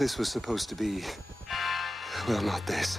This was supposed to be... Well, not this.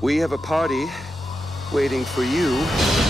We have a party waiting for you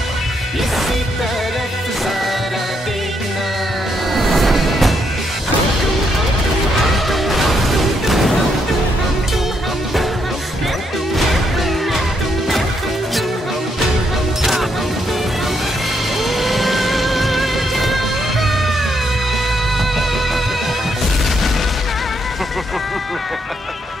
ハハハハ!